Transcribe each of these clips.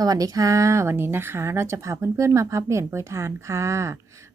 สวัสดีค่ะ วันนี้นะคะเราจะพาเพื่อนๆมาพับเหรียญโปรยทานค่ะ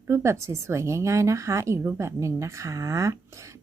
รูปแบบสวยๆง่าย ๆนะคะ อีกรูปแบบหนึ่งนะคะ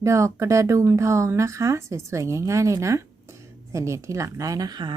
ดอกกระดุมทองนะคะสวยๆง่าย ๆ เลยนะใส่เหรียญที่หลังได้นะคะ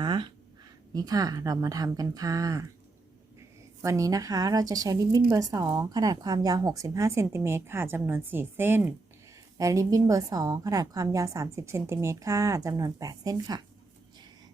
นี่ค่ะเรามาทำกันค่ะ วันนี้นะคะเราจะใช้ริบบิ้นเบอร์ 2 ขนาดความยาว 65เซนติเมตรค่ะจำนวน 4 เส้น และริบบิ้นเบอร์ 2 ขนาดความยาว 30เซนติเมตรค่ะจำนวน 8 เส้นค่ะ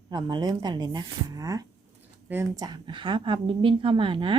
เรามาเริ่มกันเลยนะคะ เริ่มจากนะคะพับริบบิ้นเข้ามานะ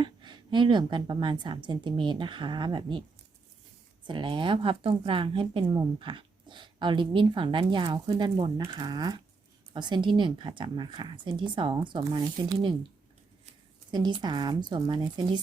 ให้เหลื่อมกันประมาณ3เซนติเมตรนะคะ แบบนี้ เสร็จแล้วพับตรงกลางให้เป็นมุมค่ะ เอาริบบิ้นฝั่งด้านยาวขึ้นด้านบนนะคะ เอาเส้นที่1ค่ะจับมาค่ะ เส้นที่ 2 สวมมาในเส้นที่ 1 เส้นที่ 3 สวมมาในเส้นที่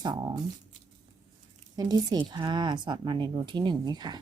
2 เส้นที่ 4 ค่ะ สอดมาในรูที่1นี่ค่ะ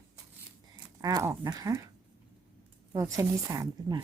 อ้าออกนะคะรวบเส้นที่ 3 ขึ้นมา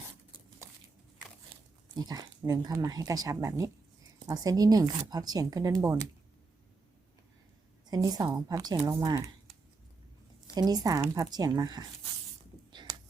นี่ค่ะดึงเข้ามาให้กระชับแบบนี้ เอาเส้นที่หนึ่งค่ะ พับเฉียงขึ้นด้านบน เส้นที่สองพับเฉียงลงมา เส้นที่สามพับเฉียงมาค่ะ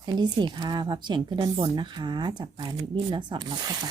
เส้นที่สี่ค่ะ พับเฉียงขึ้นด้านบนนะคะ จับปลายริบบิ้นแล้วสอดล็อกเข้าไป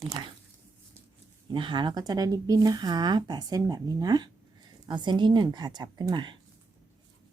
นี่ค่ะ นี่นะคะ เราก็จะได้ริบบิ้นนะคะ แปดเส้นแบบนี้นะ เอาเส้นที่หนึ่งค่ะ จับขึ้นมา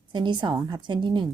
เส้นที่สองทับเส้นที่หนึ่ง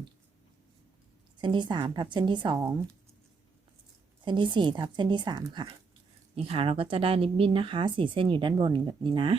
เส้นที่สามทับเส้นที่สอง เส้นที่สี่ทับเส้นที่สามค่ะ นี่ค่ะ เราก็จะได้ริบบิ้นนะคะสี่เส้นอยู่ด้านบนแบบนี้นะ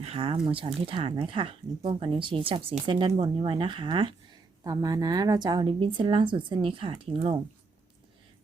นะคะมือช้อนที่ฐานไว้ค่ะนิ้วโป้งกับนิ้วชี้จับสีเส้นด้านบนนี้ไว้นะคะ ต่อมานะเราจะเอาริบบิ้นเส้นล่างสุดเส้นนี้ค่ะ ทิ้งลง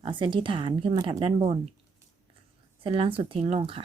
เอาเส้นที่ฐานขึ้นมาทับด้านบน เส้นล่างสุดทิ้งลงค่ะ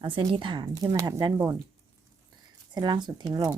เอาเส้นที่ฐานขึ้นมาทับด้านบน เส้นล่างสุดทิ้งลง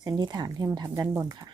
เส้นที่ฐานขึ้นมาทับด้านบนค่ะ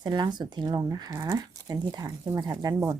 เส้นล่างสุดทิ้งลงนะคะ เส้นที่ฐานขึ้นมาทับด้านบน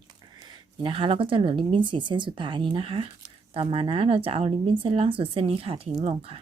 นี่นะคะ เราก็จะเหลือริบบิ้นสีเส้นสุดท้ายนี้นะคะ ต่อมานะเราจะเอาริบบิ้นเส้นล่างสุดเส้นนี้ค่ะทิ้งลงค่ะ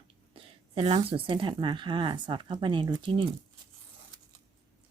เส้นล่างสุดเส้นถัดมาค่ะ สอดเข้าไปในรูที่หนึ่ง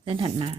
เส้นถัดมา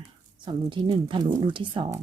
สอดรูที่หนึ่งทะลุรูที่สอง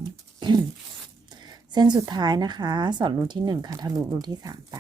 เส้นสุดท้ายนะคะ สอดรูที่หนึ่งค่ะทะลุรูที่สามไป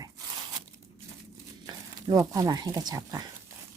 รวบเข้ามาให้กระชับค่ะ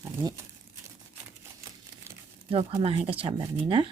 แบบนี้รวบเข้ามาให้กระชับแบบนี้นะ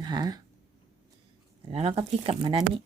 นะคะแล้วเราก็พลิกกลับมาด้านนี้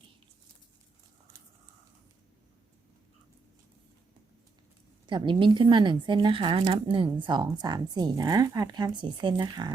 จับริบบิ้นขึ้นมาหนึ่งเส้นนะคะ นับหนึ่งสองสามสี่นะพาดข้ามสี่เส้นนะคะ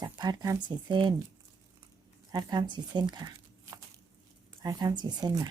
จับพาดข้ามสี่เส้น พาดข้ามสี่เส้นค่ะ พาดข้ามสี่เส้นมา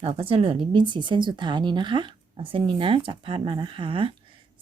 เราก็จะเหลือริบบิ้นสี่เส้นสุดท้ายนี้นะคะ เอาเส้นนี้นะ จับพาดมานะคะ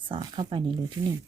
สอดเข้าไปในรูที่หนึ่ง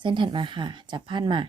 เส้นถัดมาค่ะ จับพาดมา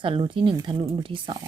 สอดรูที่หนึ่งทะลุรูที่สอง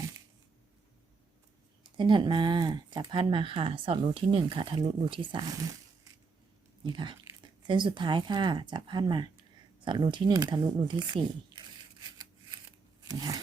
เส้นถัดมา จับพาดมาค่ะ สอดรูที่หนึ่งค่ะ ทะลุรูที่สาม นี่ค่ะ เส้นสุดท้ายค่ะจับพาดมาสอดรูที่หนึ่งทะลุรูที่สี่นี่ค่ะ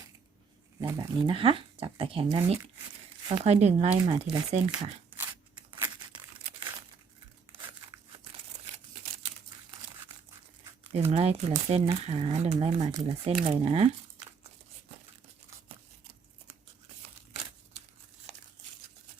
ได้แบบนี้นะคะ จับตะแคงด้านนี้ ค่อยๆดึงไล่มาทีละเส้นค่ะดึงไล่ทีละเส้นนะคะ ดึงไล่มาทีละเส้นเลยนะ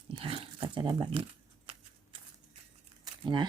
นี่ค่ะ ก็จะได้แบบนี้ นี่นะ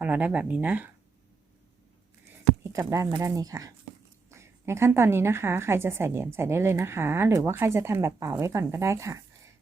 พอเราได้แบบนี้นะพลิกกลับด้านมาด้านนี้ค่ะ ในขั้นตอนนี้นะคะ ใครจะใส่เหรียญใส่ได้เลยนะคะ หรือว่าใครจะทำแบบเปล่าไว้ก่อนก็ได้ค่ะ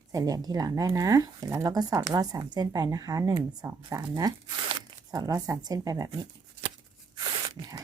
ใส่เหรียญทีหลังได้นะ เสร็จแล้วเราก็สอดลอดสามเส้นไปนะคะหนึ่งสองสามนะ สอดลอดสามเส้นไปแบบนี้นะคะ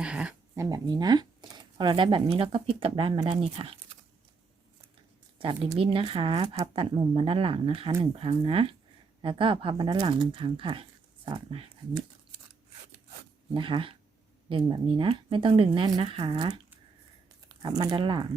นะคะได้แบบนี้นะ พอเรา ได้แบบนี้เราก็พลิกกลับด้านมาด้านนี้ค่ะ จับริบบิ้นนะคะ พับตัดมุมมาด้านหลังนะคะหนึ่งครั้งนะ แล้วก็พับมาด้านหลังหนึ่งครั้งค่ะ สอดมาแบบนี้นะคะ ดึงแบบนี้นะ ไม่ต้องดึงแน่นนะคะ พับมาด้านหลัง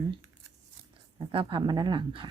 แล้วก็พับมาด้านหลังค่ะ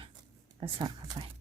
ก็สอดเข้าไป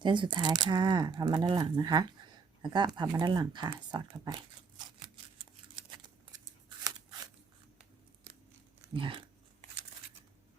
เส้นสุดท้ายค่ะพับมาด้านหลังนะคะ แล้วก็พับมาด้านหลังค่ะ สอดเข้าไปนี่ค่ะ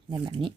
ได้แบบนี้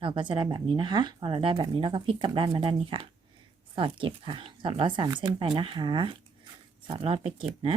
เราก็จะได้แบบนี้นะคะ พอเราได้แบบนี้เราก็พลิกกลับด้านมาด้านนี้ค่ะ สอดเก็บค่ะ สอดลอดสามเส้นไปนะคะ สอดลอดไปเก็บนะ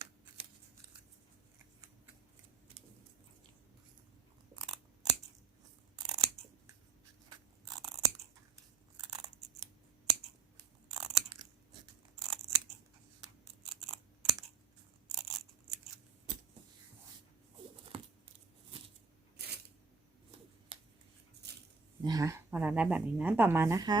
นะคะพอเราได้แบบนี้นะต่อมานะคะ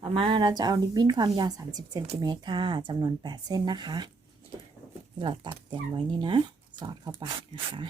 ต่อมาเราจะเอาริบบิ้นความยาว 30เซนติเมตรค่ะจำนวน 8 เส้นนะคะที่เราตัดเตรียมไว้นี่นะ สอดเข้าไปนะคะ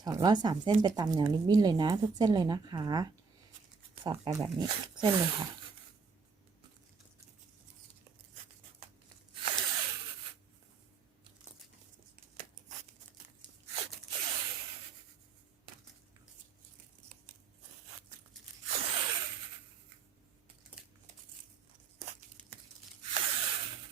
สอดลอดสามเส้นไปตามแนวริบบิ้นเลยนะ ทุกเส้นเลยนะคะ สอดไปแบบนี้ทุกเส้นเลยค่ะ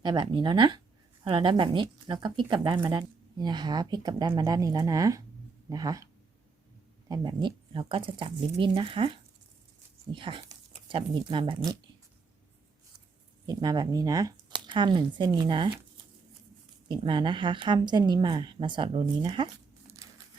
ได้แบบนี้แล้วนะ พอเราได้แบบนี้เราก็พลิกกลับด้านมาด้านนี่นะคะพลิกกลับด้านมาด้านนี้แล้วนะนะคะได้แบบนี้เราก็จะจับริบบิ้นนะคะ นี่ค่ะ จับบิดมาแบบนี้ บิดมาแบบนี้นะ ข้ามหนึ่งเส้นนี้นะ บิดมานะคะ ข้ามเส้นนี้มา มาสอดรูนี้นะคะ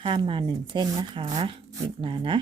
ข้ามมาหนึ่งเส้นนะคะ บิดมานะ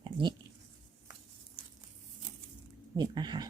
แบบนี้ บิดมาค่ะ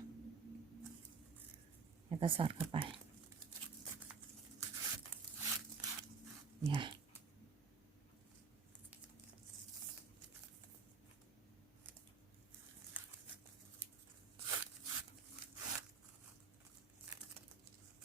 แล้วก็สอดเข้าไป นี่ค่ะ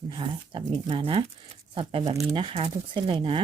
นะคะ จับบิดมานะ สอดไปแบบนี้นะคะ ทุกเส้นเลยนะ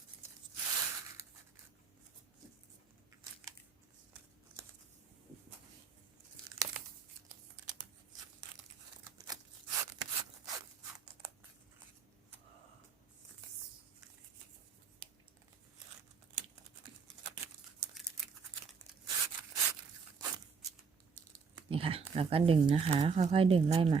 นี่ค่ะแล้วก็ดึงนะคะ ค่อยๆดึงไล่มา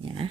เนี่ยนะ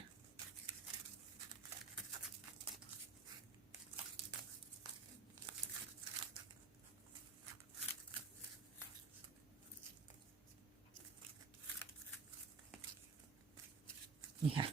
นี่ค่ะ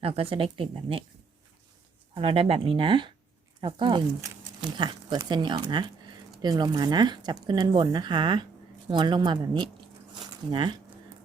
เราก็จะได้กลิ่นแบบนี้ พอเราได้แบบนี้นะ เราก็ดึงนี่ค่ะ เปิดเส้นนี้ออกนะ ดึงลงมานะ จับขึ้นด้านบนนะคะม้วนลงมาแบบนี้ นี่นะ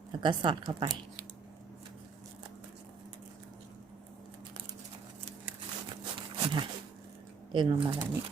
แล้วก็สอดเข้าไป นะคะ ดึงลงมาแบบนี้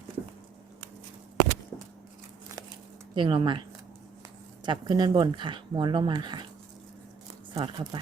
ดึงลงมา จับขึ้นด้านบนค่ะ ม้วนลงมาค่ะ สอดเข้าไป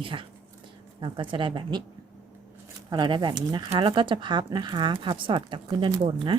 นี่ค่ะ เราก็จะได้แบบนี้ พอเราได้แบบนี้นะคะเราก็จะพับนะคะ พับสอดกลับขึ้นด้านบนนะ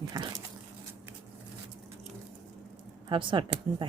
นี่ค่ะ พับสอดกลับขึ้นไป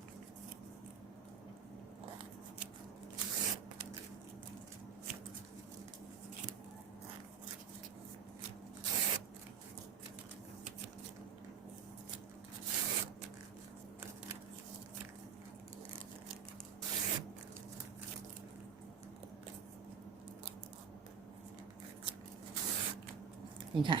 นี่ค่ะ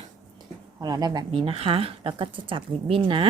พอเราได้แบบนี้นะคะ เราก็จะจับริบบิ้นนะ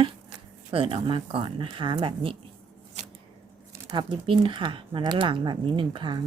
เปิดออกมาก่อนนะคะ แบบนี้ พับริบบิ้นค่ะ มาด้านหลังแบบนี้หนึ่งครั้ง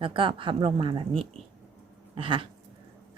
แล้วก็พับลงมาแบบนี้นะคะ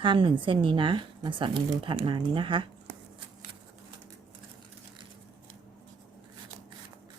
ข้ามหนึ่งเส้นนี้นะ มาสอดในรูถัดมานี้นะคะ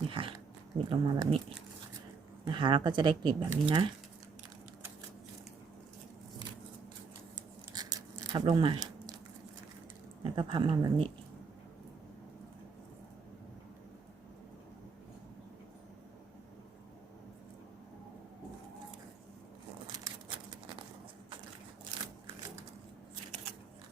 นี่ค่ะบิดลงมาแบบนี้นะคะ เราก็จะได้กลีบแบบนี้นะ พับลงมา แล้วก็พับมาแบบนี้ เ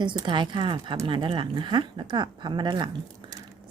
ส้นสุดท้ายค่ะ พับมาด้านหลังนะคะ แล้วก็พับมาด้านหลัง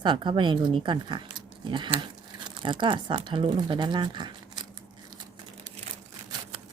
สอดเข้าไปในรูนี้ก่อนค่ะ นี่นะคะ แล้วก็สอดทะลุลงไปด้านล่างค่ะ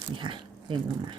นี่ค่ะ ดึงลงมา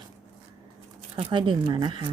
ค่อยๆดึงมานะคะ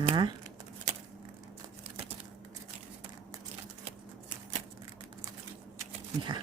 นี่ค่ะ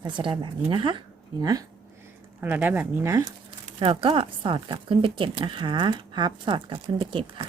ก็จะได้แบบนี้นะคะ นี่นะพอเราได้แบบนี้นะ เราก็สอดกลับขึ้นไปเก็บนะคะ พับสอดกลับขึ้นไปเก็บค่ะ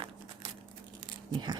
นี่ค่ะ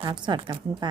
พับสอดกลับขึ้นไป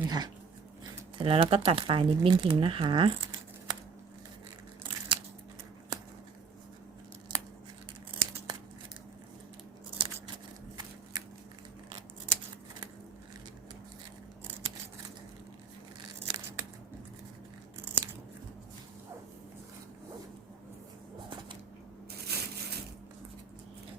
นี่ค่ะ เสร็จแล้วเราก็ตัดปลายริบบิ้นทิ้งนะคะ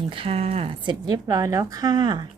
นี่ค่ะ เสร็จเรียบร้อยแล้วค่ะ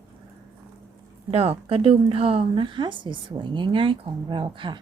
ดอกกระดุมทองนะคะ สวยๆ ง่าย ๆ ของเราค่ะ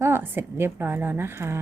ก็เสร็จเรียบร้อยแล้วนะคะ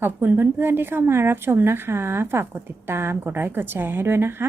ขอบคุณเพื่อนๆที่เข้ามารับชมนะคะ ฝากกดติดตาม กดไลค์ กดแชร์ให้ด้วยนะคะ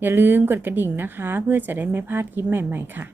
อย่าลืมกดกระดิ่งนะคะ เพื่อจะได้ไม่พลาดคลิปใหม่ ๆ ค่ะ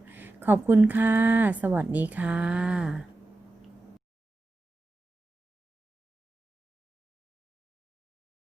ขอบคุณค่ะ สวัสดีค่ะ